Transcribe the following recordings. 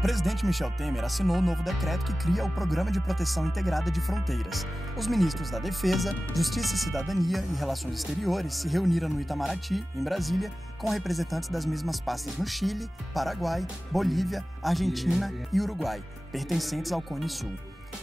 presidente Michel Temer assinou o novo decreto que cria o Programa de Proteção Integrada de Fronteiras. Os ministros da Defesa, Justiça e Cidadania e Relações Exteriores se reuniram no Itamaraty, em Brasília, com representantes das mesmas pastas no Chile, Paraguai, Bolívia, Argentina e Uruguai, pertencentes ao Cone Sul.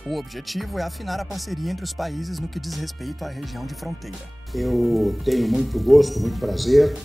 O objetivo é afinar a parceria entre os países no que diz respeito à região de fronteira. Eu tenho muito gosto, muito prazer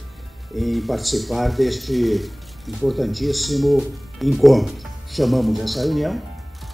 em participar deste importantíssimo encontro. Chamamos essa reunião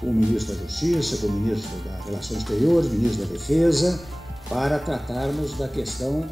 com o ministro da Justiça, com o ministro das Relações Exteriores, ministro da Defesa, para tratarmos da questão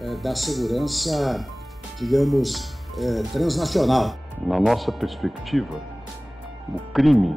eh, da segurança, digamos, eh, transnacional. Na nossa perspectiva, o crime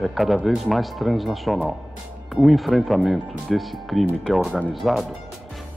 é cada vez mais transnacional. O enfrentamento desse crime que é organizado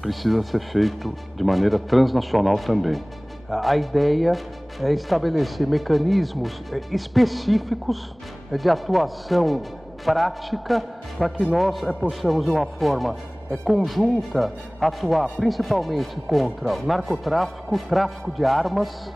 precisa ser feito de maneira transnacional também. A ideia é estabelecer mecanismos é, específicos é, de atuação prática para que nós é, possamos, de uma forma conjunta, atuar principalmente contra o narcotráfico, tráfico de armas,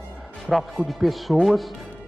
tráfico de pessoas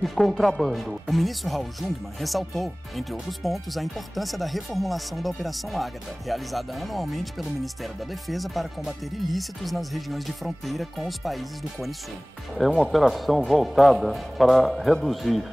e contrabando. O ministro Raul Jungmann ressaltou, entre outros pontos, a importância da reformulação da Operação Ágata, realizada anualmente pelo Ministério da Defesa para combater ilícitos nas regiões de fronteira com os países do Cone Sul. É uma operação voltada para reduzir,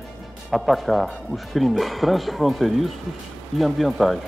atacar os crimes transfronteiriços e ambientais.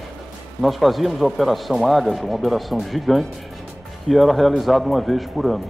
Nós fazíamos a Operação Ágata, uma operação gigante, que era realizada uma vez por ano.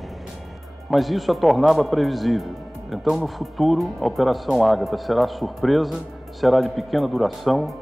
Mas isso a tornava previsível então, no futuro, a Operação Ágata será surpresa, será de pequena duração,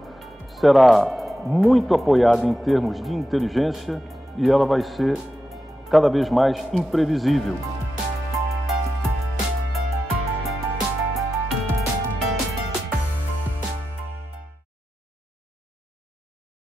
será muito apoiada em termos de inteligência e ela vai ser cada vez mais imprevisível.